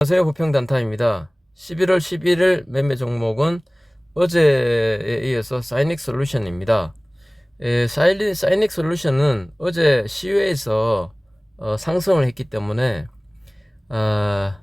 안녕하세요. 부평단타입니다. 11월 11일 매매 종목은 어제에 이어서 사이닉 솔루션입니다. 에, 사이리, 사이닉 솔루션은 어제 시외에서 어, 상승을 했기 때문에 아,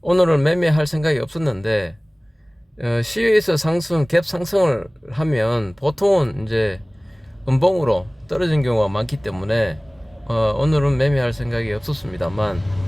오늘은 매매할 생각이 없었는데 어, 시외에서 상승, 갭 상승을 하면 보통은 이제 음봉으로 떨어진 경우가 많기 때문에 어, 오늘은 매매할 생각이 없었습니다만 아,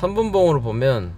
3분봉으로 보면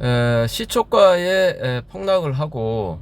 에, 시초가에 에, 폭락을 하고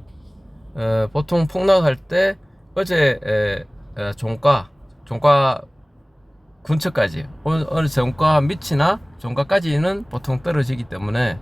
에, 보통 폭락할 때 어제 에, 에, 종가 종가 근처까지 어느, 어느 종가 밑이나 종가까지는 보통 떨어지기 때문에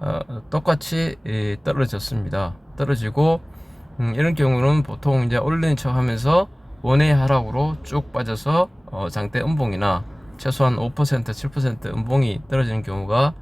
어, 똑같이 이, 떨어졌습니다. 떨어지고 음, 이런 경우는 보통 이제 올리는 척 하면서 원의 하락으로 쭉 빠져서 어, 장대 음봉이나 최소한 5% 7% 음봉이 떨어지는 경우가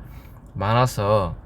많아서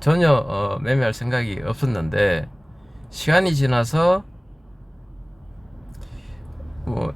전혀 어, 매매할 생각이 없었는데 시간이 지나서 뭐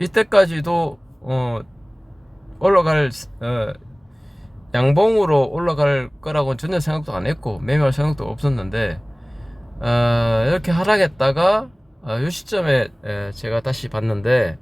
이때까지도 어, 올라갈 어, 양봉으로 올라갈 거라고 전혀 생각도 안 했고 매매할 생각도 없었는데 어, 이렇게 하락했다가 어, 이 시점에 에, 제가 다시 봤는데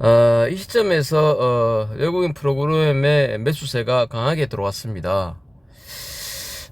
어, 이 시점에서 어, 외국인 프로그램의 매수세가 강하게 들어왔습니다.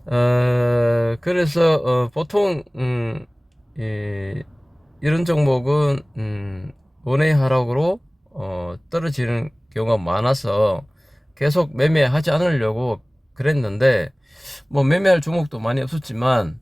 어, 그래서 어, 보통 음, 이, 이런 종목은 음, 원의 하락으로 어, 떨어지는 경우가 많아서 계속 매매하지 않으려고 그랬는데 뭐 매매할 종목도 많이 없었지만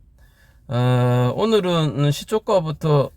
어, 오늘은 시초가부터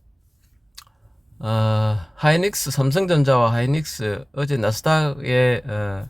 어, 하이닉스 삼성전자와 하이닉스 어제 나스닥의 어,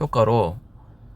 효과로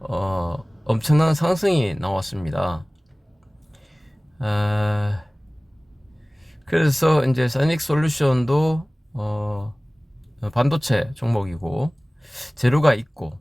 어, 엄청난 상승이 나왔습니다. 어, 그래서 이제 사이닉 솔루션도 어, 반도체 종목이고 재료가 있고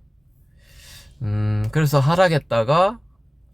음, 그래서 하락했다가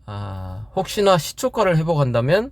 아, 혹시나 시초가를 회복한다면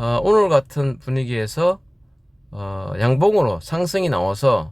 어, 오늘 같은 분위기에서 어, 양봉으로 상승이 나와서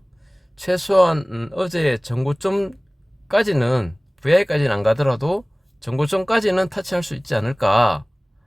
최소한 음, 어제 전고점까지는 VI까지는 안 가더라도 전고점까지는 타치할 수 있지 않을까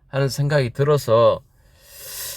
하는 생각이 들어서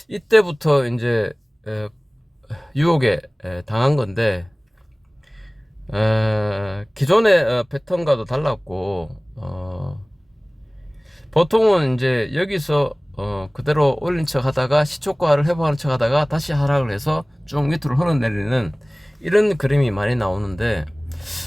이때부터 이제 에, 유혹에 에, 당한 건데 에, 기존의 어, 패턴과도 달랐고 어, 보통은 이제 여기서 어, 그대로 올린 척 하다가 시초가를 회복하는 척 하다가 다시 하락을 해서 쭉 밑으로 흘러내리는 이런 그림이 많이 나오는데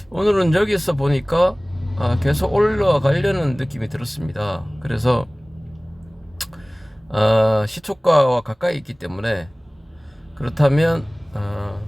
오늘은 여기서 보니까 아, 계속 올라가려는 느낌이 들었습니다. 그래서 어, 시초가와 가까이 있기 때문에 그렇다면 어,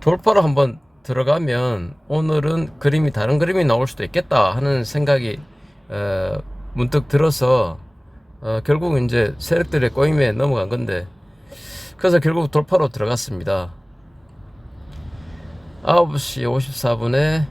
돌파로 한번 들어가면 오늘은 그림이 다른 그림이 나올 수도 있겠다 하는 생각이 어, 문득 들어서 어, 결국 이제 세력들의 꼬임에 넘어간 건데 그래서 결국 돌파로 들어갔습니다. 9시 54분에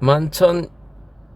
11,000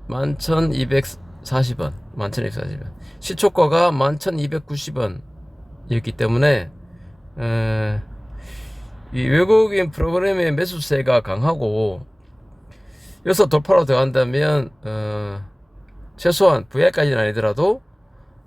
11,240원 11,240원 시초가가 11,290원이었기 때문에 에, 이 외국인 프로그램의 매수세가 강하고 여기서 돌파로 들어간다면 어, 최소한 VI까지는 아니더라도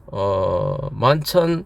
어, 11,000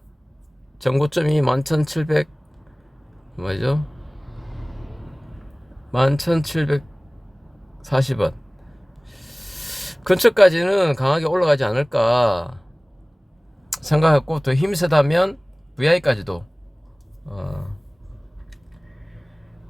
전고점이 11,700 뭐죠? 11,740원 근처까지는 강하게 올라가지 않을까 생각했고 더 힘이 세다면 VI까지도 어,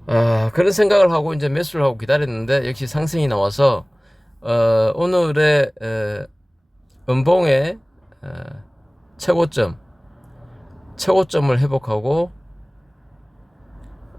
아, 그런 생각을 하고 이제 매수를 하고 기다렸는데 역시 상승이 나와서 어, 오늘의 에, 음봉의 에, 최고점 최고점을 회복하고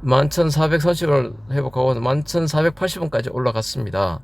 11,430원을 회복하고 11,480원까지 올라갔습니다.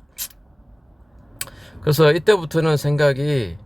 그래서 이때부터는 생각이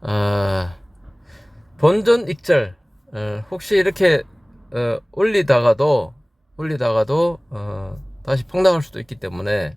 아, 본전 익절 어, 혹시 이렇게 어, 올리다가도 올리다가도 어, 다시 폭락할 수도 있기 때문에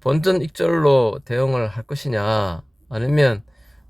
본전 익절로 대응을 할 것이냐 아니면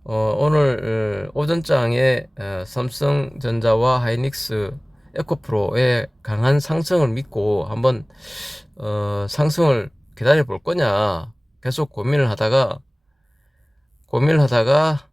어, 오늘 어, 오전장에 어, 삼성전자와 하이닉스 에코프로의 강한 상승을 믿고 한번 어, 상승을 기다려 볼 거냐 계속 고민을 하다가 고민을 하다가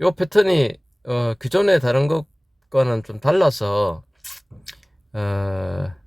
요 패턴이 어, 기존의 다른 것과는 좀 달라서 어,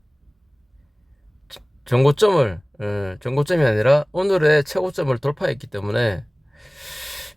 정고점을 어, 정고점이 아니라 오늘의 최고점을 돌파했기 때문에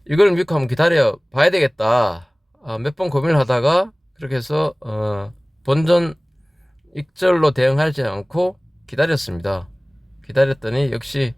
이걸 믿고 한번 기다려 봐야 되겠다. 아, 몇 번 고민을 하다가 그렇게 해서 어, 본전 익절로 대응하지 않고 기다렸습니다. 기다렸더니 역시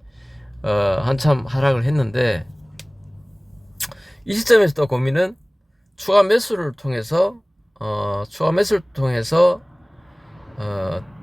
어, 한참 하락을 했는데 이 시점에서 또 고민은 추가 매수를 통해서 어, 추가 매수를 통해서 어,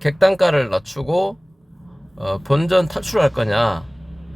객단가를 낮추고 어, 본전 탈출할 거냐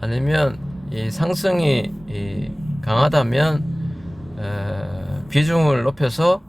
아니면 이 상승이 이 강하다면 에, 비중을 높여서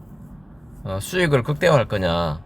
어, 수익을 극대화할 거냐.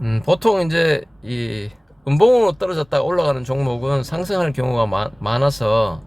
음, 보통 이제 이 음봉으로 떨어졌다가 올라가는 종목은 상승할 경우가 마, 많아서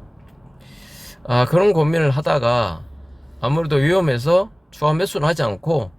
아, 그런 고민을 하다가 아무래도 위험해서 추가 매수는 하지 않고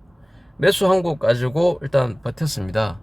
매수 한곳 가지고 일단 버텼습니다.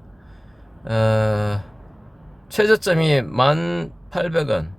어, 최저점이 1,800원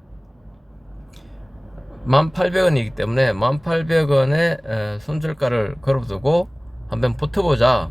1,800원이기 때문에 1,800원에 손절가를 걸어두고 한번 버텨보자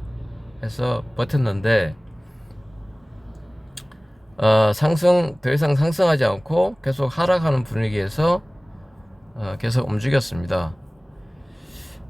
해서 버텼는데 어, 상승 더 이상 상승하지 않고 계속 하락하는 분위기에서 어, 계속 움직였습니다.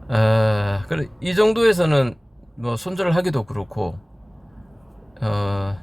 어, 그래 이 정도에서는 뭐 손절을 하기도 그렇고 어,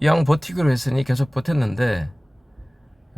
이왕 버티기로 했으니 계속 버텼는데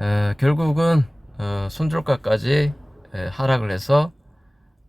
에, 결국은 어, 손절가까지 에, 하락을 해서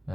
에,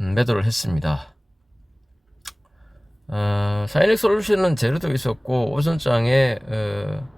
음, 매도를 했습니다. 어, 사이닉 솔루션은 제로도 있었고 오전장에 어,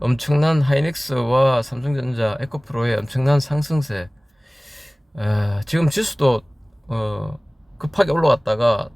엄청난 하이닉스와 삼성전자 에코프로의 엄청난 상승세 어, 지금 지수도 어, 급하게 올라왔다가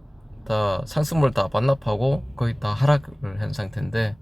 다 상승물 다 반납하고 거의 다 하락을 한 상태인데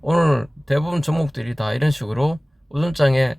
오늘 대부분 종목들이 다 이런 식으로 우선장에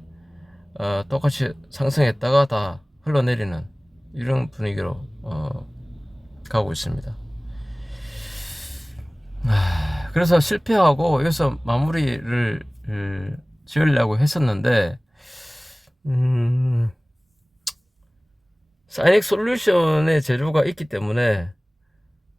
어, 똑같이 상승했다가 다 흘러내리는 이런 분위기로 어, 가고 있습니다. 아, 그래서 실패하고 여기서 마무리를 음, 지으려고 했었는데 음, 사이닉 솔루션의 재료가 있기 때문에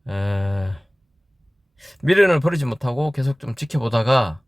에, 미련을 버리지 못하고 계속 좀 지켜보다가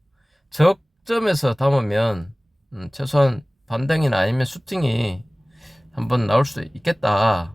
적점에서 담으면 음, 최소한 반등이나 아니면 슈팅이 한번 나올 수 있겠다.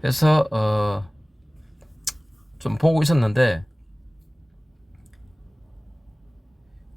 그래서 어, 좀 보고 있었는데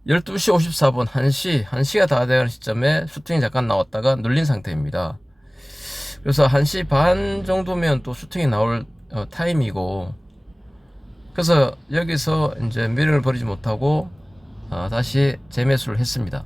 12시 54분 1시 1시가 다 되는 시점에 슈팅이 잠깐 나왔다가 눌린 상태입니다. 그래서 1시 반 정도면 또 슈팅이 나올 어, 타임이고 그래서 여기서 이제 미련을 버리지 못하고 어, 다시 재매수를 했습니다.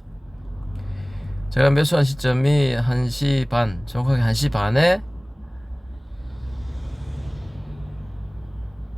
제가 매수한 시점이 1시 반, 정확하게 1시 반에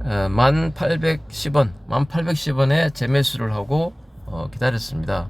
어, 1810원, 1810원에 재매수를 하고 어, 기다렸습니다.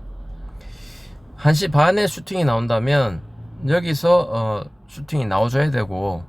1시 반에 슈팅이 나온다면 여기서 어, 슈팅이 나와줘야 되고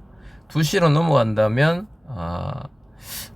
2시로 넘어간다면 어,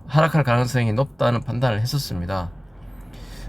하락할 가능성이 높다는 판단을 했었습니다.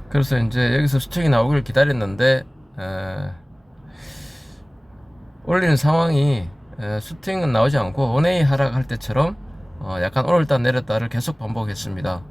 그래서 이제 여기서 수축이 나오길 기다렸는데 에, 올리는 상황이 에, 수팅은 나오지 않고 원웨이 하락할 때처럼 어, 약간 오늘따 내렸다를 계속 반복했습니다.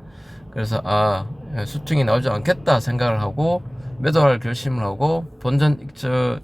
그래서 아 수팅이 나오지 않겠다 생각을 하고 매도할 결심을 하고 본전 익절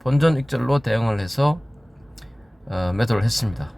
본전 익절로 대응을 해서 어, 매도를 했습니다.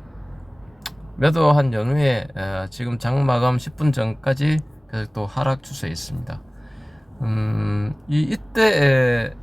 매도한 연후에 지금 장 마감 10분 전까지 계속 또 하락 추세에 있습니다. 음, 이 이때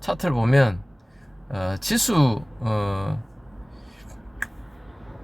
차트를 보면 어, 지수 어,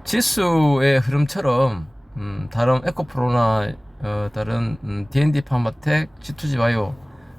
지수의 흐름처럼 음, 다른 에코프로나 어, 다른 음, D&D 파마텍, G2G 바이오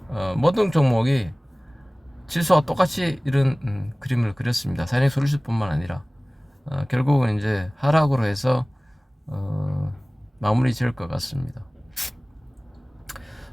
어, 모든 종목이 지수와 똑같이 이런 음, 그림을 그렸습니다. 사이닉 솔루션뿐만 아니라 어, 결국은 이제 하락으로 해서 어, 마무리 지을 것 같습니다.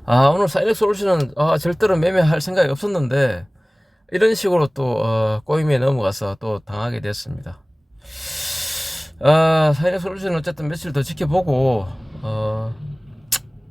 아 오늘 사이닉 솔루션은 아, 절대로 매매할 생각이 없었는데 이런 식으로 또 어, 꼬임에 넘어가서 또 당하게 됐습니다. 아 사이닉 솔루션은 어쨌든 며칠 더 지켜보고 어,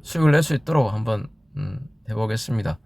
수익을 낼 수 있도록 한번 음, 해보겠습니다.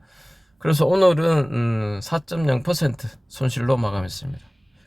그래서 오늘은 음, 4.0% 손실로 마감했습니다.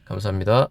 감사합니다.